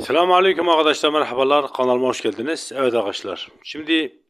Selamun Aleyküm arkadaşlar merhabalar kanalıma hoş geldiniz. Evet arkadaşlar şimdi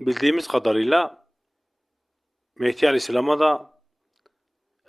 bildiğimiz kadarıyla Mehdi Aleyhisselam'a da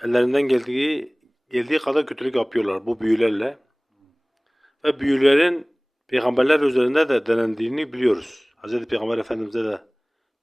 ellerinden geldiği geldiği kadar kötülük yapıyorlar bu büyülerle. Ve büyülerin peygamberler üzerinde de denendiğini biliyoruz. Hz. Peygamber Efendimiz'e de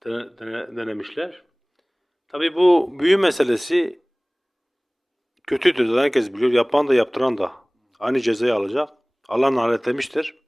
dene- dene- denemişler. Tabi bu büyü meselesi kötüdür. Herkes biliyor. Yapan da yaptıran da aynı cezayı alacak. Allah lanetlemiştir.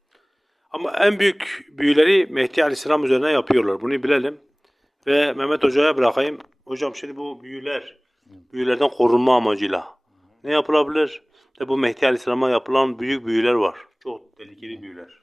Ama en büyük büyüleri Mehdi Aleyhisselam üzerine yapıyorlar. Bunu bilelim. Ve Mehmet Hoca'ya bırakayım. Hocam şimdi bu büyüler, büyülerden korunma amacıyla ne yapılabilir? De bu Mehdi Aleyhisselam'a yapılan büyük büyüler var. Çok tehlikeli büyüler.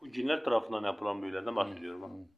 Bu cinler tarafından yapılan büyülerden bahsediyorum.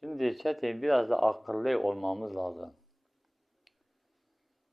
Şimdi Çetin biraz da akıllı olmamız lazım.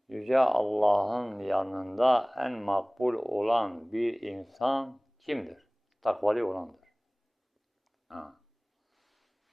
Yüce Allah'ın yanında en makbul olan bir insan kimdir? Takvalı olandır. Ha.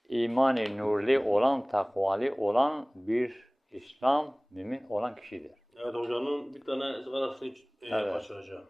İmanı nurlu olan, takvalı olan bir İslam mümin olan kişidir. Evet hocanın bir tane ızgarasını e, Evet. kaçıracağım.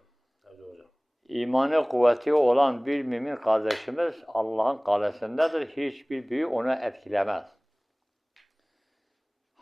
Evet hocam. İmanı kuvveti olan bir mümin kardeşimiz Allah'ın kalesindedir. Hiçbir büyü onu etkilemez.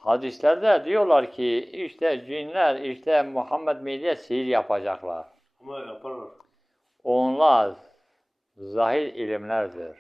Hadislerde diyorlar ki işte cinler işte Muhammed Mehdi'ye sihir yapacaklar. Ama yaparlar. Onlar zahir ilimlerdir.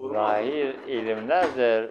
Zahir ilimlerdir.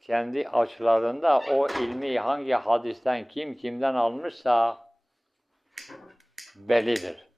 Kendi açılarında o ilmi hangi hadisten kim kimden almışsa bellidir.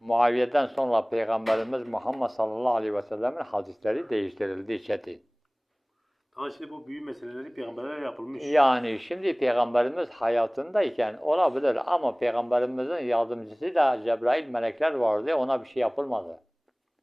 Muaviye'den sonra Peygamberimiz Muhammed sallallahu aleyhi ve sellemin hadisleri değiştirildi çetin. Ama şimdi bu büyü meseleleri peygamberlere yapılmış. Yani şimdi Peygamberimiz hayatındayken olabilir ama Peygamberimizin yardımcısı da Cebrail melekler vardı ona bir şey yapılmadı.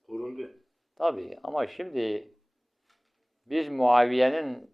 Korundu. Tabii ama şimdi biz Muaviye'nin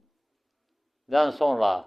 den sonra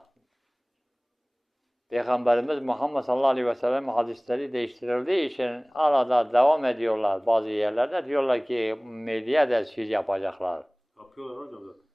Peygamberimiz Muhammed sallallahu aleyhi ve sellem hadisleri değiştirildiği için arada devam ediyorlar bazı yerlerde. Diyorlar ki Mehdi'ye de siz yapacaklar. Yapıyorlar hocam zaten.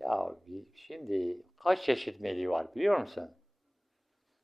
Ya şimdi kaç çeşit Mehdi var biliyor musun?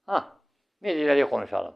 Ha, Mehdi'leri konuşalım.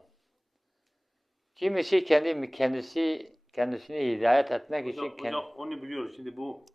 Kimisi kendi kendisi kendisini hidayet etmek Hocam, için kendi, hocam onu biliyoruz. Şimdi bu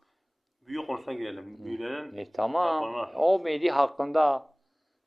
büyü konusuna girelim. Büyülerin E, tamam. Yapanlar. O Mehdi hakkında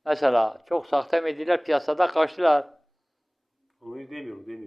mesela çok sahte Mehdiler piyasada kaçtılar. onu demiyorum demiyorum.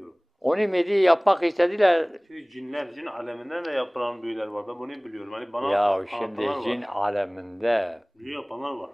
Onu Mehdi yapmak istediler. Şimdi cinler, cin aleminden de yapılan büyüler var. Ben bunu biliyorum. Hani bana ya şimdi cin var. aleminde Büyü yapanlar var.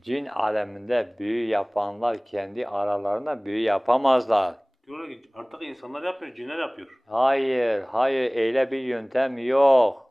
cin aleminde büyü yapanlar kendi aralarında büyü yapamazlar. Diyorlar ki artık insanlar yapmıyor, cinler yapıyor. Hayır, hayır öyle bir yöntem yok.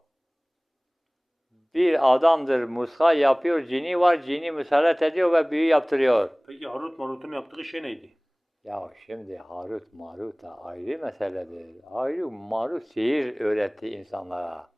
Bir adamdır muska yapıyor, cini var, cini müsaade ediyor ve büyü yaptırıyor. Peki Harut Marut'un yaptığı şey neydi? Ya şimdi Harut Marut da ayrı meseledir. Ayrı Marut sihir öğretti insanlara.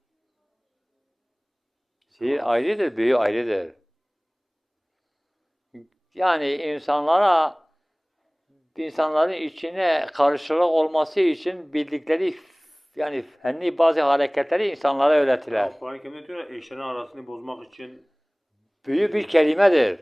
Sihir ayrıdır, büyü ayrıdır. Yani insanlara insanların içine karışıklık olması için bildikleri yani fenli bazı hareketleri insanlara öğrettiler. Kur'an-ı Kerim'de diyor eşlerin arasını bozmak için Büyü bir kelimedir.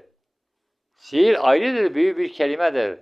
Sihir ayrıdır, büyü bir kelimedir.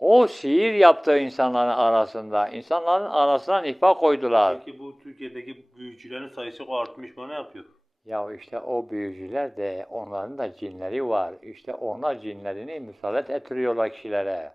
O sihir yaptığı insanların arasında, insanların arasına nifak koydular. Peki bu Türkiye'deki büyücülerin sayısı artmış mı ne yapıyor? Ya işte o büyücüler de onların da cinleri var. İşte onlar cinlerini müsaade ettiriyorlar kişilere.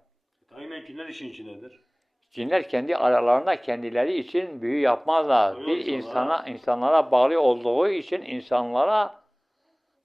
Aynen cinler işin içindedir. Cinler kendi aralarında kendileri için büyü yapmazlar. Öyle Bir insana insanlara bağlı olduğu için insanlara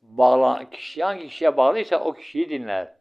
bağlan kişi hangi kişiye bağlıysa o kişiyi dinler.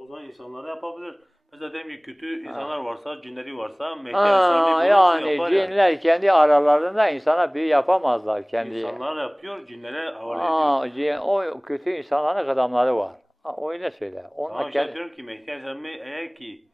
O zaman insanlara yapabilir. Mesela diyelim ki kötü insanlar varsa, cinleri varsa Mehdi Ha, Aleyhisselam bir yani yapar yani. cinler kendi aralarında insana büyü yapamazlar kendi. İnsanlar yapıyor, cinlere havale ediyor. Aa, cin- o kötü insanların adamları var. Ha, öyle söyle. Onlar Ama işte kendi diyorum ki Mehdi Aleyhisselam eğer ki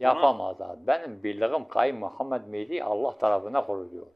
yapamazlar. Benim bildiğim kayın Muhammed Mehdi Allah tarafına kuruluyor.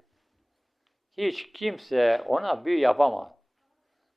Hiç kimse ona büyü yapamaz.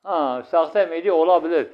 Ha, sahte Mehdi olabilir.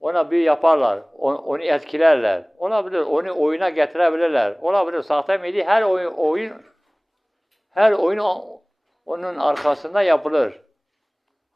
Ona büyü yaparlar. Onu, etkilerler. Olabilir. Onu oyuna getirebilirler. Olabilir. Sahte Mehdi her oyun, oyun her oyun onun arkasında yapılır.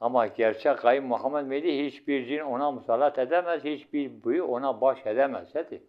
Ama gerçek kayın Muhammed Mehdi hiçbir cin ona musallat edemez, hiçbir büyü ona baş edemez. Hadi.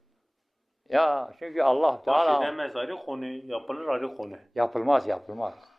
Ya çünkü Allah Teala Bahsedemez ayrı konu, yapılır ayrı konu. yapılmaz yapılmaz.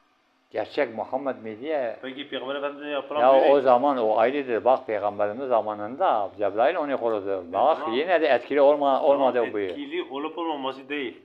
Gerçek Muhammed Mehdi'ye Peki Peygamber Efendimiz'e yapılan ya böyle- o zaman o ayrıdır. Bak Peygamberimiz zamanında Cebrail onu korudu. Bak tamam. yine de etkili olma, olmadı Tamam, bu. Etkili olup olmaması değil.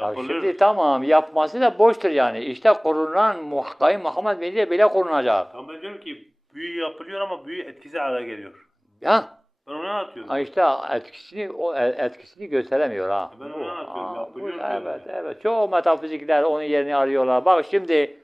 Ya şimdi tamam yapması da boştur yani. İşte korunan Muhakkay Muhammed Mehdi bile korunacak. Tamam ben diyorum ki büyü yapılıyor ama büyü etkisiz hale geliyor. Ya Ben onu anlatıyorum. ha işte etkisini o e- etkisini gösteremiyor ha. Ben onu anlatıyorum, bu- yapılıyor evet evet. Çoğu metafizikler onun yerini arıyorlar. Bak şimdi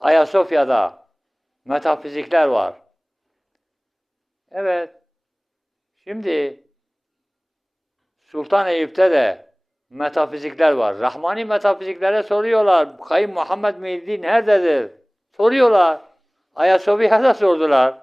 Ayasofya'da metafizikler var. Evet. Şimdi Sultan Eyüp'te de metafizikler var. Rahmani metafiziklere soruyorlar. Kayın Muhammed Mehdi nerededir? Soruyorlar. Ayasofya'da sordular.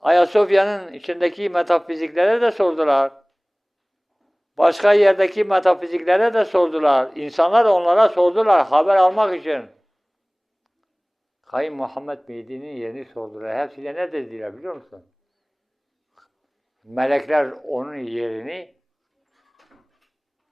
Ayasofya'nın içindeki metafiziklere de sordular. Başka yerdeki metafiziklere de sordular. İnsanlar onlara sordular haber almak için. Kayın Muhammed Mehdi'nin yerini sordular. Hepsi de ne dediler biliyor musun? Melekler onun yerini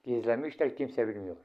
gizlemişler kimse bilmiyor.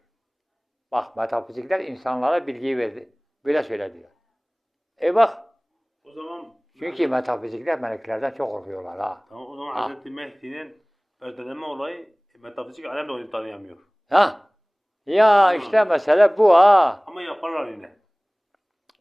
Bak metafizikler insanlara bilgiyi verdi. Böyle söylediler. E bak O zaman çünkü metafizikler meleklerden çok korkuyorlar ha. Tamam o zaman Ha. Hazreti Mehdi'nin perdeleme olayı metafizik alem de onu tanıyamıyor. Ha? Ya işte mesele bu ha. Ama yaparlar yine.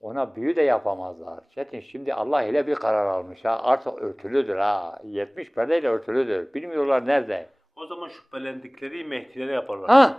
Ona büyü de yapamazlar. Çetin şimdi Allah ile bir karar almış ha. Artık örtülüdür ha. 70 perdeyle örtülüdür. Bilmiyorlar nerede. O zaman şüphelendikleri Mehdi'lere yaparlar. Ha?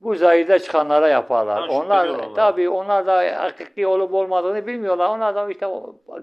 Bu zahide çıkanlara yaparlar. Ha, onlar tabii onlar da hakiki olup olmadığını bilmiyorlar. Onlar da işte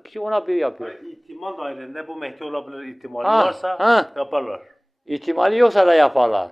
kişi ona büyü yapıyor. Yani ihtimal dahilinde bu Mehdi olabilir ihtimali Ha, varsa ha. yaparlar. İhtimali yoksa da yaparlar.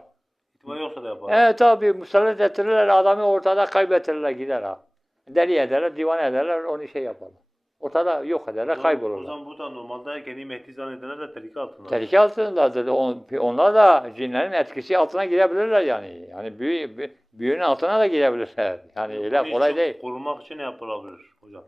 İhtimali yoksa da yaparlar. E tabii musallat ettirirler adamı ortada kaybettirirler gider ha. Deli ederler, divan ederler, onu şey yaparlar. Ortada yok ederler, zaman- O kaybolurlar. zaman bu da normalde kendi Mehdi zannedenler de tehlike altında. Tehlike altındadır. On- Onlar da cinlerin etkisi altına girebilirler yani. Yani büyü, bü- büyünün altına da girebilirler. Yani Bunun öyle kolay için değil. Korumak için ne yapılabilir hocam?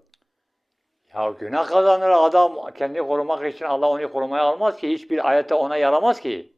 Ya günah kazanır adam kendini korumak için Allah onu korumaya almaz ki. Hiçbir ayette ona yaramaz ki.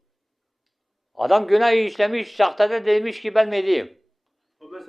Adam günah işlemiş, sahtede demiş ki ben Mehdi'yim.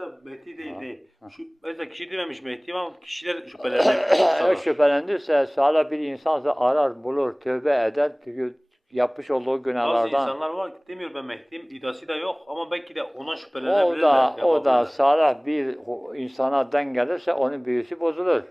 O mesela Mehdi değil değil. Şu, mesela kişi dememiş Mehdi ama kişiler şüphelenir. Eğer şüphelenirse, salih bir insansa arar, bulur, tövbe eder, çünkü yapmış olduğu Bazı günahlardan. insanlar var ki demiyor ben Mehdi'yim, iddiası da yok ama belki de ona O şüphelenebilirler. da, o da salih bir insana denk gelirse onun büyüsü bozulur.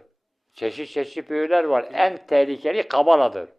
Çeşit çeşit büyüler var. En tehlikeli kabaladır.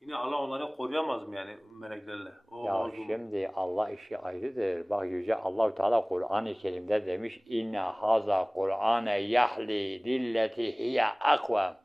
Yine Allah onları koruyamaz mı yani meleklerle? O Ya mazlum. şimdi Allah işi ayrıdır. Bak Yüce Allahu Teala Kur'an-ı Kerim'de demiş inna haza Kur'ane yahli dilleti hiye akvem.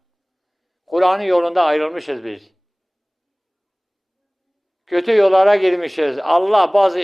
Kur'an'ın yolunda ayrılmışız biz. Kötü yollara girmişiz. Allah bazı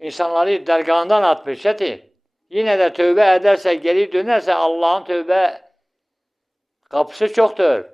insanları dergahından atmış. Çetin. Yine de tövbe ederse, geri dönerse Allah'ın tövbe kapısı çoktur.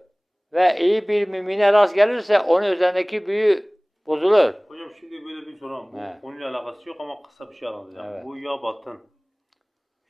Ve iyi bir mümine rast gelirse onun üzerindeki büyü bozulur. Hocam şimdi böyle bir sorum. Bu He. konuyla alakası yok ama kısa bir şey anlatacağım. Evet. Bu ya batın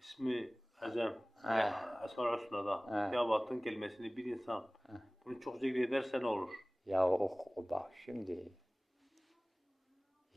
ismi Azem He. Esma Resula'da He. ya batın kelimesini bir insan bunu çok zikrederse ne olur? Ya o, o bak şimdi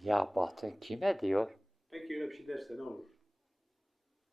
ya batın kime diyor? Peki öyle bir şey derse ne olur?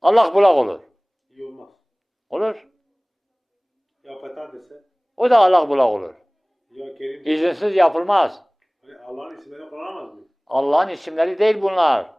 Allah bulak olur. İyi olmaz. Olur. Ya fetah dese O da Allah bulak olur. ya Kerim İzinsiz yapılmaz. hani Allah'ın isimlerini kullanamaz mı? Allah'ın isimleri değil bunlar.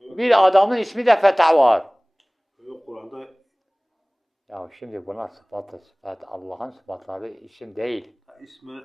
Bir adamın ismi de Fetah var. Yok Kur'an'da Ya şimdi bunlar sıfatı sıfat. Allah'ın sıfatları isim değil. ismi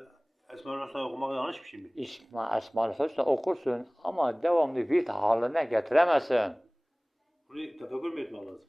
Esma Resula'yı okumak yanlış bir şey mi? İsma, Esma-ül Hüsna okursun ama devamlı virt haline getiremezsin. Bunu tefekkür mü etmek lazım?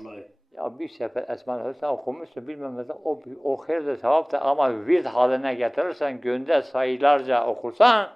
Allah'ı. Ya bir sefer Esma-ül Hüsna okumuşsun bilmem ne o, o hayırdır sevaptır ama virt haline getirirsen günde sayılarca okursan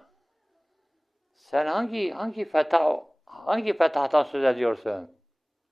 sen hangi hangi fetah hangi fetahtan söz ediyorsun?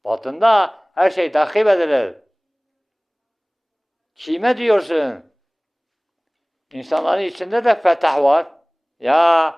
Batında her şey takip edilir. Kime diyorsun? İnsanların içinde de fetah var. Ya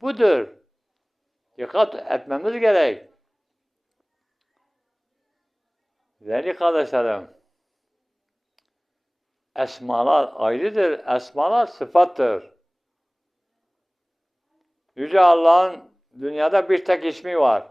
budur. Dikkat etmemiz gerek. Değerli kardeşlerim, esmalar ayrıdır, esmalar sıfattır. Yüce Allah'ın dünyada bir tek ismi var.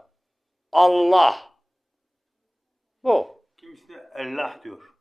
Allah. Bu. Kimisi de Allah diyor.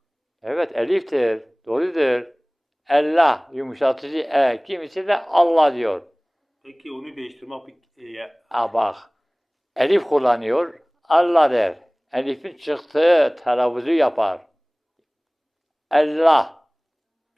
Evet eliftir. Doğrudur. Allah yumuşatıcı e. Kimisi de Allah diyor. Peki onu değiştirmek bir e, Ha bak. Elif kullanıyor. Allah der. Elifin çıktığı telaffuzu yapar. Allah.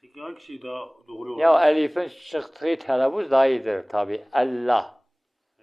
Peki hangisi daha doğru olur? Ya elifin çıktığı telaffuz daha iyidir tabi. Allah.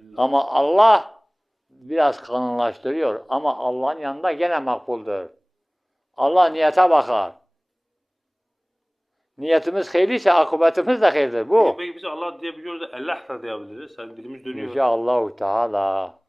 Allah. Ama Allah biraz kanunlaştırıyor. Ama Allah'ın yanında gene makbuldür. Allah niyete bakar. Niyetimiz hayırlıysa akıbetimiz de hayırdır. Bu. Peki biz Allah diyebiliyoruz da Allah da diyebiliriz. Sen dilimiz dönüyor. Yüce Allahu Teala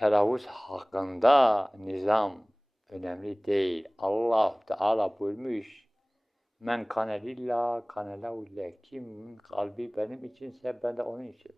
telaffuz hakkında nizam önemli değil. Allah Teala buyurmuş. Men kane lillah kane lehullah. Kim kalbi benim içinse ben de onun için.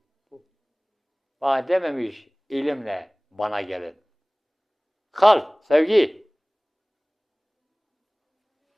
Bana dememiş ilimle bana gelin. Kalp, sevgi.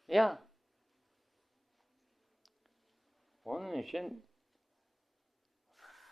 Ya. Onun için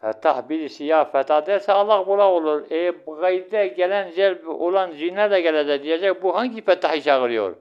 Fetah birisi ya fetah derse Allah bula olur. E gayde gelen celb olan cinler de gelecek diyecek. Bu hangi fetahı çağırıyor?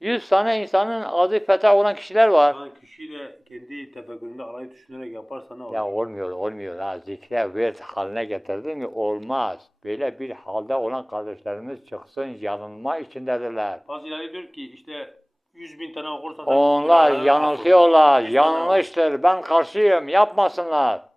Yüz tane insanın adı fetah olan kişiler var. Yani kişiyle kendi tefekküründe alayı düşünerek yaparsa ne olur? Ya olmuyor, olmuyor. Ha, zikre ver haline getirdin mi? Olmaz. Böyle bir halde olan kardeşlerimiz çıksın, yanılma içindedirler. Bazıları diyor ki işte 100 bin tane okursa... Onlar yanıltıyorlar, yanlıştır. Ben karşıyım, yapmasınlar.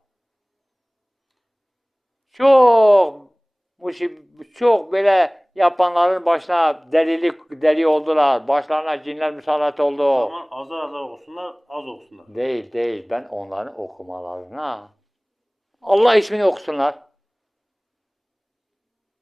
Çok musib- çok böyle yapanların başına delilik deli oldular. Başlarına cinler musallat O oldu. zaman azar azar okusunlar, az okusunlar. Değil değil. Ben onların okumalarına Allah ismini okusunlar.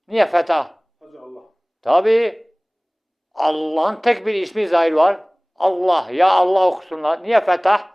Niye fetah? Hadi Allah. Tabi Allah'ın tek bir ismi zahir var. Allah. Ya Allah okusunlar. Niye fetah?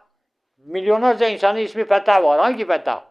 Milyonlarca insanın ismi fetah var. Hangi fetah?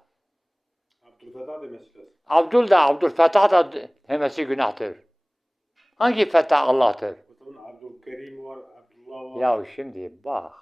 Abdülfetah demesi. Abdül de Abdülfetah da demesi günahtır. Hangi fetah Allah'tır? Abdülkerim var, Abdullah var. Ya şimdi bak.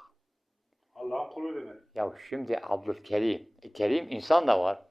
Allah'ın kulu demek. Ya şimdi Abdülkerim. E, Kerim insan da var.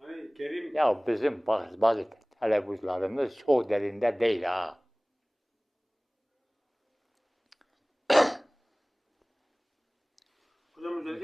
Hani Kerim... Ya bizim bazı, bazı televizyonlarımız çok derinde değil ha.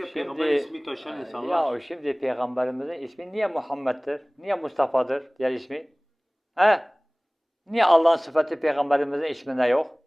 Hocam özellikle Şimdi- peygamber ismi taşıyan insanlar... Ya şimdi peygamberimizin ismi niye Muhammed'dir? Niye Mustafa'dır diğer ismi? He? Niye Allah'ın sıfatı peygamberimizin isminde yok?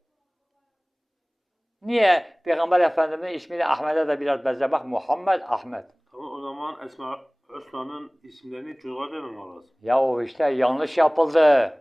Niye peygamber efendimizin ismi de Ahmet'e de biraz benzer bak Muhammed Ahmet. Tamam o zaman Esma Özkan'ın isimlerini çocuklar demem lazım. Ya o işte yanlış yapıldı.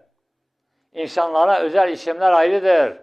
İnsanlara özel isimler ayrıdır.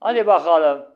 Hadi bakalım.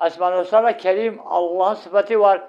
Esma-ül Hüsna'da Kerim Allah'ın sıfatı var.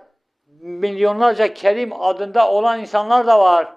Milyonlarca Kerim adında olan insanlar da var.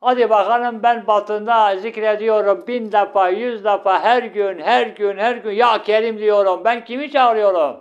Hadi bakalım ben batında zikrediyorum bin defa, yüz defa her gün, her gün, her gün ya Kerim diyorum. Ben kimi çağırıyorum?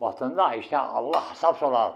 Batında işte Allah hesap sorar.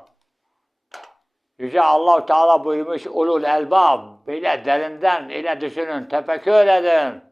Yüce Allah Teala buyurmuş ulul elbab böyle derinden ile düşünün, tefekkür edin.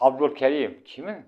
Abdülkerim kimin?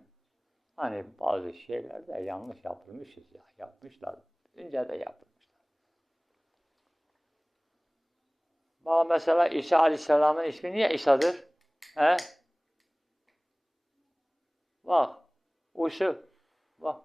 Hani bazı şeylerde yanlış yapılmışız ya, yapmışlar. Önce de yapılmışlar. Bak mesela İsa Aleyhisselam'ın ismi niye İsa'dır? He? Bak, Uşu, bak.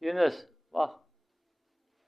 Yunus, bak.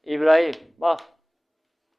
İbrahim, bak.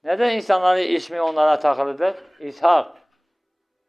Neden insanların ismi onlara takılıdır? İshak,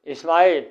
İsmail,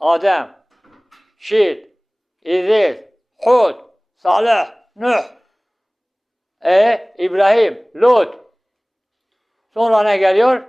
Adem, Şit, İdris, Hud, Salih, Nuh, e, İbrahim, Lut. Sonra ne geliyor?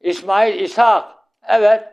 İsmail, İshak. Evet.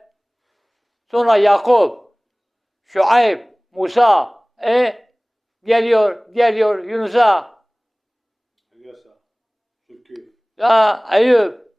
Sonra Yakup, Şuayb, Musa. E, geliyor, geliyor Yunus'a. Ya Eyüp.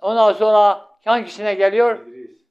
Ondan sonra hangisine geliyor? İdris.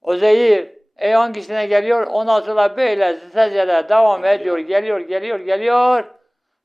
Uzeyir. E hangisine geliyor? Ondan sonra böyle secde devam ediyor. Geliyor, geliyor, geliyor.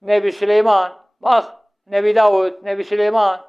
Nebi Süleyman. Bak Nebi Davud, Nebi Süleyman.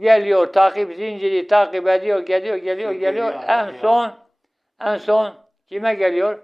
Geliyor, takip zinciri takip ediyor, geliyor, geliyor, geliyor. En son, en son Kime geliyor?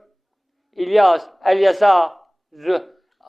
İlyas, Elyasa,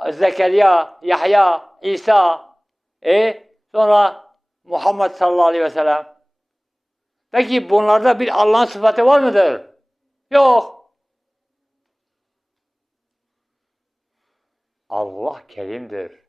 Zekeriya, Yahya, İsa. E sonra Muhammed sallallahu aleyhi ve sellem. Peki bunlarda bir Allah'ın sıfatı var mıdır? Yok. Allah kerimdir.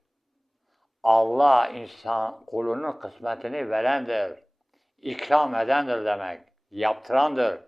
Allah insan kulunun kısmetini verendir. İkram edendir demek. Yaptırandır.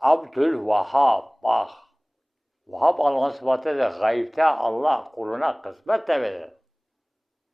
Abdülvahhab bak. Vahhab Allah'ın sıfatıdır. Gaybte Allah kuluna kısmet de verir.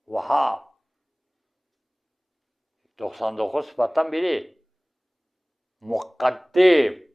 Vahhab. 99 sıfattan biri. Mukaddim.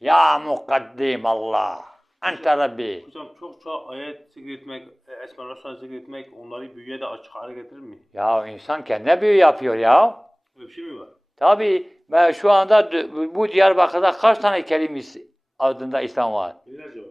Ya mukaddim Allah. Ente Rabbi. Hocam çok çok ayet zikretmek, Esma Resulullah zikretmek onları büyüye de açık hale getirir mi? Ya insan kendine büyü yapıyor ya. Öyle bir şey mi var? Tabii ben şu anda bu Diyarbakır'da kaç tane kelimis adında İslam var? Binlerce var.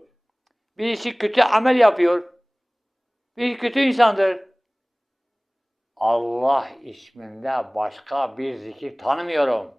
Birisi kötü amel yapıyor. Bir kötü insandır. Allah isminde başka bir zikir tanımıyorum.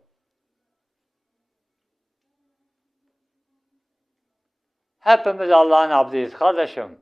Hepimiz Allah'ın abdiyiz kardeşim.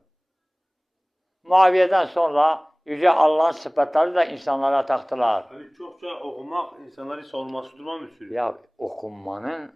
Muaviye'den sonra Yüce Allah'ın sıfatları da insanlara taktılar. Hani çokça okumak insanları savunması duruma mı sürüyor? Ya okunmanın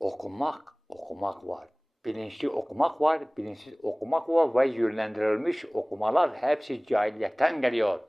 okumak, okumak var. Bilinçli okumak var, bilinçsiz okumak var ve yönlendirilmiş okumalar hepsi cahiliyetten geliyor.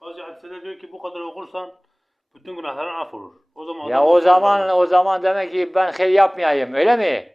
Bazı hadiseler diyor ki bu kadar okursan bütün günahların affolur. O zaman Ya o zaman olur. o zaman demek ki ben hayır yapmayayım öyle mi?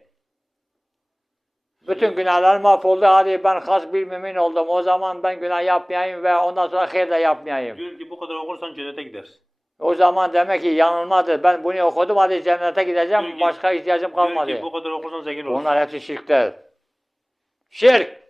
Bütün günahlar mahvoldu hadi ben has bir mümin oldum. O zaman ben günah yapmayayım ve ondan sonra hayır da yapmayayım. Diyor ki bu kadar okursan cennete gidersin. O zaman demek ki yanılmadı. Ben bunu okudum hadi cennete gideceğim. Diyor ki- Başka ihtiyacım Diyor kalmadı. ki bu kadar okursan zengin olursun. Onlar hepsi şirkler. Şirk.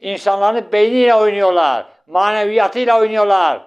İnsanların beyniyle oynuyorlar. Maneviyatıyla oynuyorlar.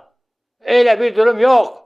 Öyle bir durum yok.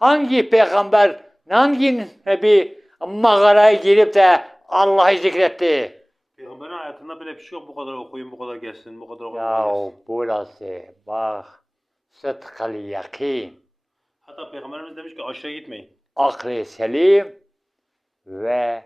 Hangi peygamber, hangi nebi mağaraya girip de Allah'ı zikretti? Peygamberin hayatında böyle bir şey yok. Bu kadar okuyun, bu kadar gelsin, bu kadar okuyun. Ya burası bak sıdkal yakin. Hatta Peygamberimiz demiş ki aşağı gitmeyin. aklı selim ve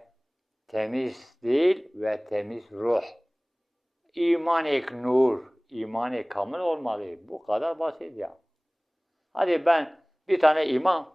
temiz dil ve temiz ruh. İman ek nur, iman ek kamil olmalı. Bu kadar basit ya. Hadi ben bir tane imam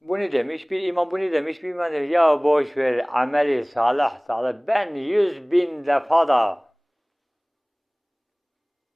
bunu demiş, bir imam bunu demiş, bir imam demiş. Ya boş ver, ameli salih salih. Ben yüz bin defa da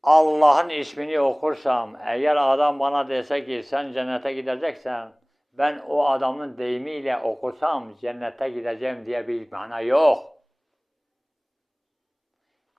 Allah'ın ismini okursam, eğer adam bana dese ki sen cennete gideceksen, ben o adamın deyimiyle okursam cennete gideceğim diye bir mana yok.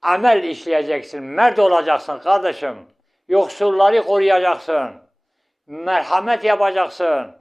Amel işleyeceksin, mert olacaksın kardeşim. Yoksulları koruyacaksın. Merhamet yapacaksın.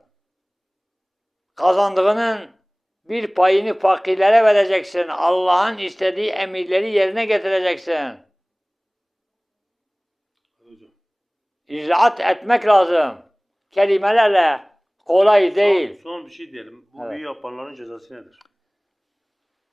Kazandığının bir payını fakirlere vereceksin. Allah'ın istediği emirleri yerine getireceksin. İcraat etmek lazım. Kelimelerle kolay değil. Son, son bir şey diyelim. Bu Evet. büyü yapanların cezası nedir?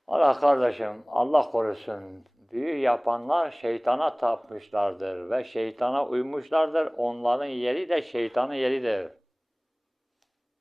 Allah kardeşim Allah korusun. Büyü yapanlar şeytana tapmışlardır ve şeytana uymuşlardır. Onların yeri de şeytanın yeridir.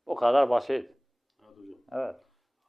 Bu kadar basit. Evet.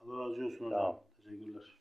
Allah razı olsun hocam. Teşekkürler.